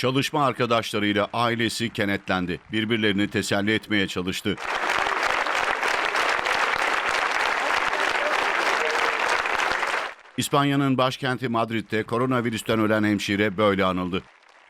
Çalışma arkadaşlarıyla ailesi kenetlendi. Birbirlerini teselli etmeye çalıştı. İspanya'nın başkenti Madrid'de koronavirüsten ölen hemşire böyle anıldı.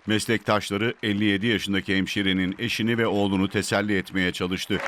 Meslektaşları 57 yaşındaki hemşirenin eşini ve oğlunu teselli etmeye çalıştı.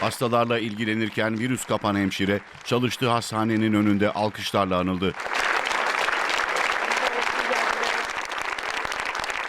Hastalarla ilgilenirken virüs kapan hemşire çalıştığı hastanenin önünde alkışlarla anıldı.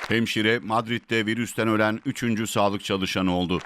Hemşire Madrid'de virüsten ölen 3. sağlık çalışanı oldu.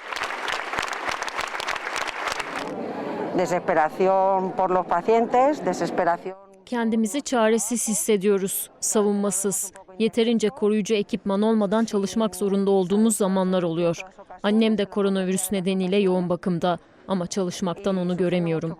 Desesperación por los pacientes, desesperación. Kendimizi çaresiz hissediyoruz, savunmasız. Yeterince koruyucu ekipman olmadan çalışmak zorunda olduğumuz zamanlar oluyor. Annem de koronavirüs nedeniyle yoğun bakımda ama çalışmaktan onu göremiyorum.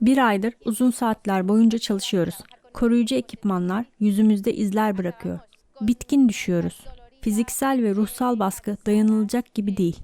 Bir aydır uzun saatler boyunca çalışıyoruz. Koruyucu ekipmanlar yüzümüzde izler bırakıyor. Bitkin düşüyoruz. Fiziksel ve ruhsal baskı dayanılacak gibi değil.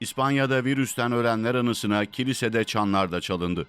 İspanya'da virüsten ölenler anısına kilisede çanlar da çalındı.